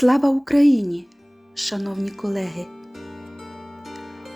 Слава Україні, шановні колеги!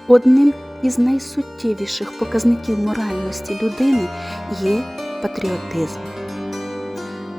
Одним із найсуттєвіших показників моральності людини є патріотизм,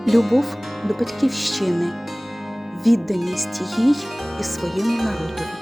любов до батьківщини, відданість їй і своєму народові.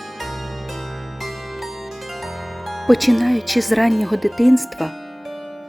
Починаючи з раннього дитинства,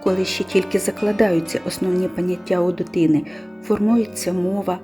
коли ще тільки закладаються основні поняття у дитини, формується мова,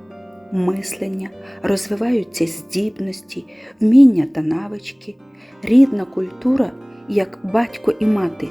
мислення, розвиваються здібності, вміння та навички, рідна культура, як батько і мати,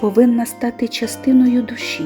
повинна стати частиною душі,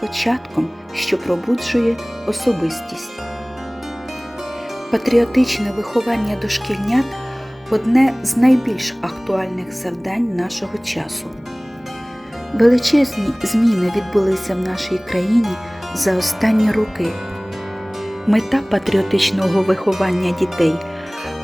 початком, що пробуджує особистість. Патріотичне виховання дошкільнят одне з найбільш актуальних завдань нашого часу. Величезні зміни відбулися в нашій країні за останні роки. Мета патріотичного виховання дітей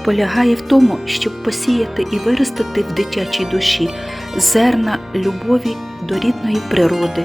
полягає в тому, щоб посіяти і виростити в дитячій душі зерна любові до рідної природи,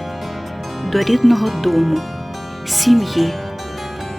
до рідного дому, сім'ї,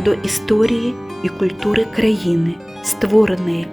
до історії і культури країни, створеної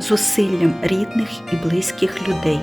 зусиллям рідних і близьких людей.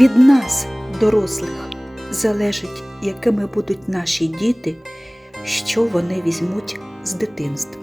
Від нас, дорослих, залежить, якими будуть наші діти, що вони візьмуть з дитинства.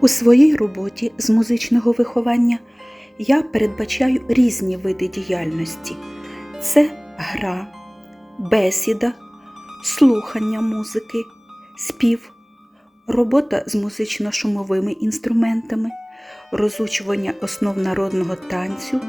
У своїй роботі з музичного виховання я передбачаю різні види діяльності: це гра, бесіда, слухання музики, спів, робота з музично-шумовими інструментами, розучування основ народного танцю,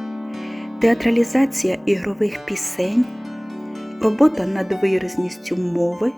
театралізація ігрових пісень, робота над виразністю мови,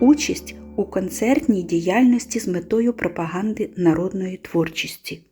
участь у концертній діяльності з метою пропаганди народної творчості.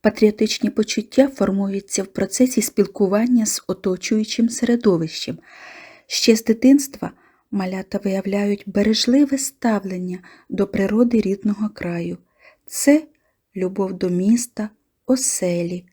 Патріотичні почуття формуються в процесі спілкування з оточуючим середовищем. Ще з дитинства малята виявляють бережливе ставлення до природи рідного краю. Це любов до міста, оселі.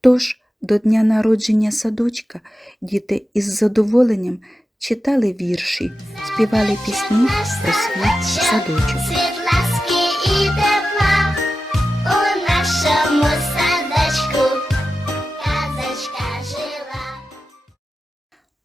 Тож до дня народження садочка діти із задоволенням читали вірші, співали пісні про свій садочок.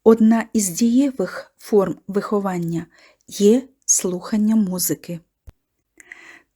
Одна із дієвих форм виховання є слухання музики.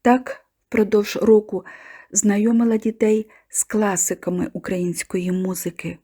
Так, впродовж року знайомила дітей з класиками української музики.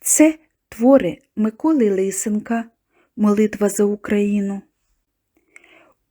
Це твори Миколи Лисенка Молитва за Україну,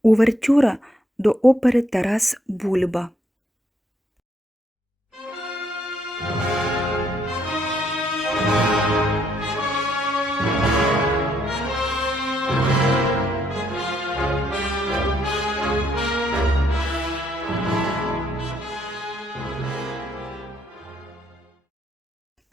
Увертюра до опери Тарас Бульба.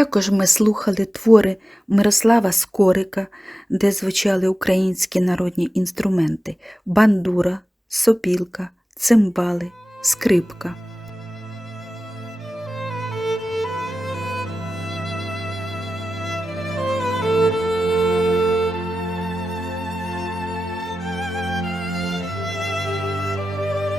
Також ми слухали твори Мирослава Скорика, де звучали українські народні інструменти бандура, сопілка, цимбали, скрипка.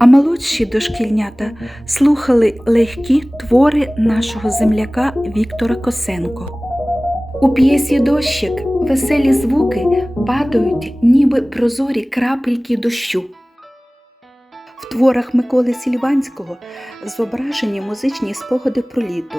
А молодші дошкільнята слухали легкі твори нашого земляка Віктора Косенко. У п'єсі дощик веселі звуки падають, ніби прозорі крапельки дощу. В творах Миколи Сільванського зображені музичні спогади про літо,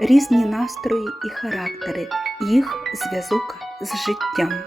різні настрої і характери, їх зв'язок з життям,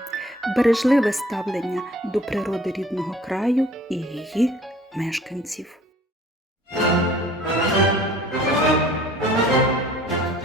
бережливе ставлення до природи рідного краю і її мешканців.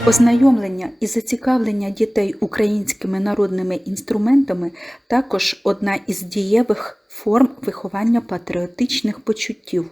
Ознайомлення і зацікавлення дітей українськими народними інструментами також одна із дієвих форм виховання патріотичних почуттів.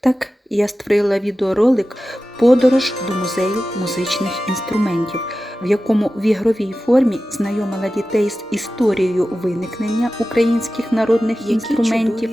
Так я створила відеоролик Подорож до музею музичних інструментів, в якому в ігровій формі знайомила дітей з історією виникнення українських народних інструментів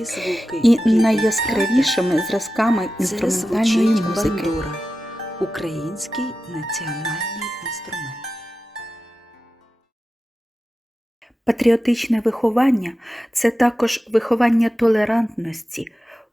і найяскравішими зразками інструментальної музики. Бандура – український національний інструмент. Патріотичне виховання це також виховання толерантності,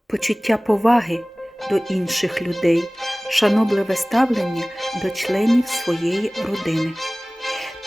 почуття поваги до інших людей, шанобливе ставлення до членів своєї родини.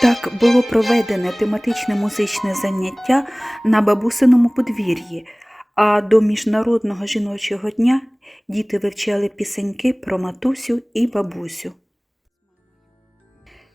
Так було проведене тематичне музичне заняття на бабусиному подвір'ї, а до Міжнародного жіночого дня діти вивчали пісеньки про матусю і бабусю.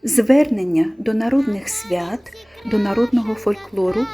Звернення до народних свят, до народного фольклору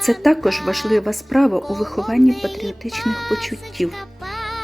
це також важлива справа у вихованні патріотичних почуттів.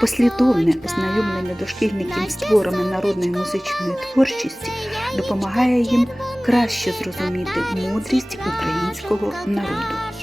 Послідовне ознайомлення дошкільників з творами народної музичної творчості допомагає їм краще зрозуміти мудрість українського народу.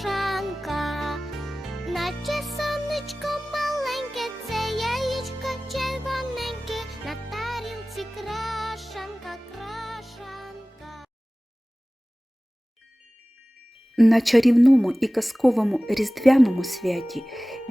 На чарівному і казковому різдвяному святі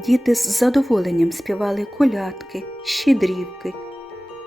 діти з задоволенням співали колядки, щедрівки.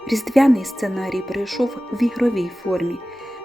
Різдвяний сценарій прийшов в ігровій формі,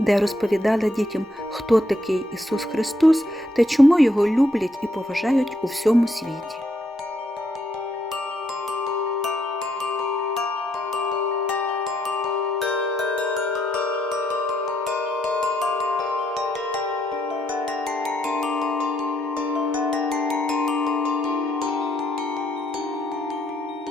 де розповідала дітям, хто такий Ісус Христос та чому його люблять і поважають у всьому світі.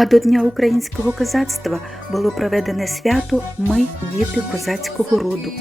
А до Дня українського козацтва було проведене свято Ми діти козацького роду.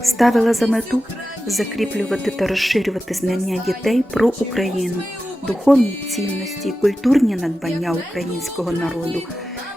Ставила за мету закріплювати та розширювати знання дітей про Україну, духовні цінності, культурні надбання українського народу,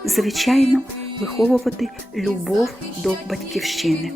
звичайно, виховувати любов до батьківщини.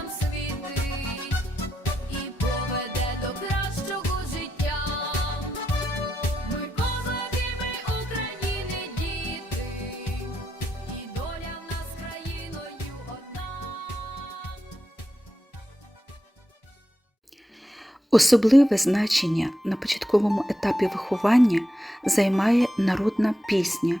Особливе значення на початковому етапі виховання займає народна пісня.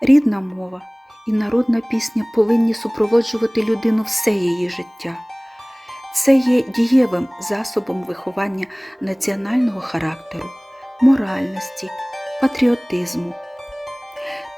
Рідна мова і народна пісня повинні супроводжувати людину все її життя. Це є дієвим засобом виховання національного характеру, моральності, патріотизму.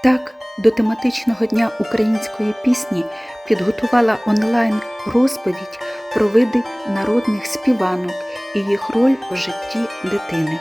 Так, до тематичного дня української пісні підготувала онлайн розповідь про види народних співанок і їх роль в житті дитини.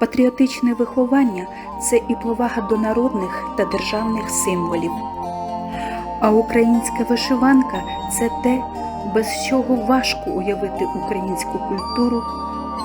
Патріотичне виховання це і повага до народних та державних символів. А українська вишиванка це те, без чого важко уявити українську культуру,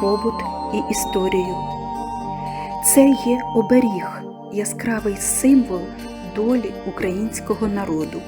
побут і історію. Це є оберіг, яскравий символ долі українського народу.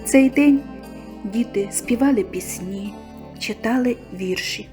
В цей день діти співали пісні, читали вірші.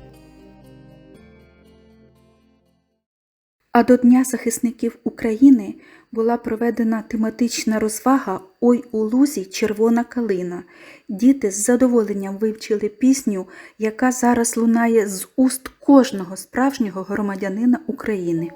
А до Дня захисників України була проведена тематична розвага Ой у лузі червона калина. Діти з задоволенням вивчили пісню, яка зараз лунає з уст кожного справжнього громадянина України.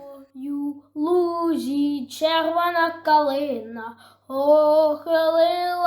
Лузі червона калина охилилася.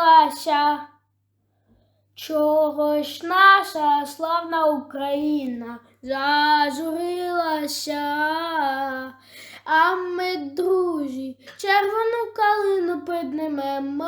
Чого ж наша славна Україна зажурилася. А ми, друзі, червону калину піднімемо.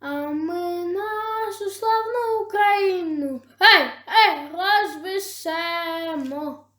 А ми нашу славну Україну. Ей, ей, розвесемо.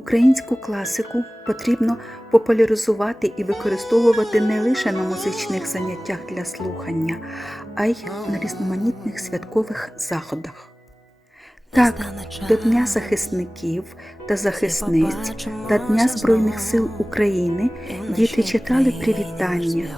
Українську класику потрібно популяризувати і використовувати не лише на музичних заняттях для слухання, а й на різноманітних святкових заходах. Так, до Дня захисників та захисниць та Дня Збройних сил України діти читали привітання,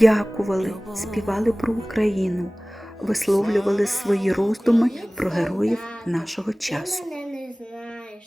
дякували, співали про Україну, висловлювали свої роздуми про героїв нашого часу.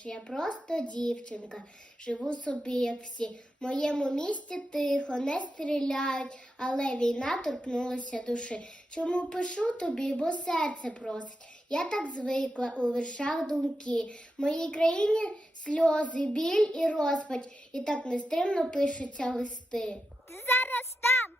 Знаєш, я просто дівчинка. Живу собі, як всі. В моєму місті тихо, не стріляють, але війна торкнулася душі. Чому пишу тобі, бо серце просить. Я так звикла у віршах думки. В моїй країні сльози, біль і розпач, і так нестримно пишуться листи. Ти зараз там,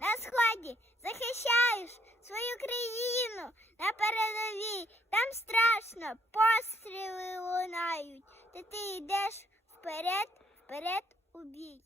на сході, захищаєш свою країну на передовій. Там страшно, постріли лунають. Та ти йдеш вперед, вперед у бій.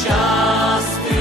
щастить,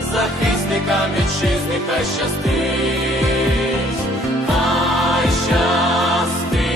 захисникам вітчизни хай щастить, хай щастить,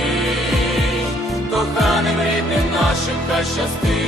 коханим рідним нашим хай щастить,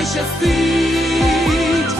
хай щастить,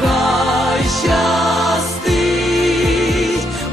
хай щастить,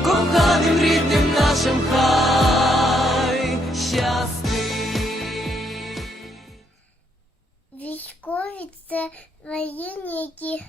коханим рідним нашим хай щастить. Військові це воєнні, які,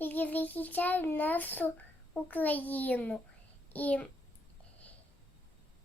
які захищають нашу Україну. І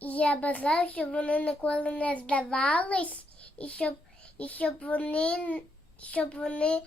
я бажаю, щоб вони ніколи не здавались, і щоб, і щоб вони, щоб вони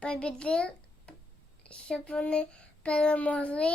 побідили, щоб вони перемогли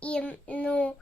і, ну,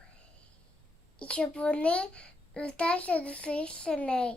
щоб вони верталися до своїх синей.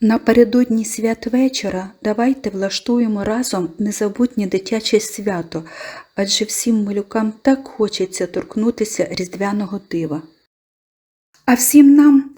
Напередодні святвечора давайте влаштуємо разом незабутнє дитяче свято, адже всім малюкам так хочеться торкнутися різдвяного дива. А всім нам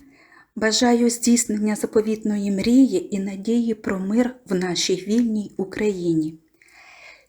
бажаю здійснення заповітної мрії і надії про мир в нашій вільній Україні.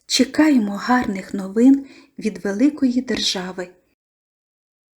Чекаємо гарних новин від великої держави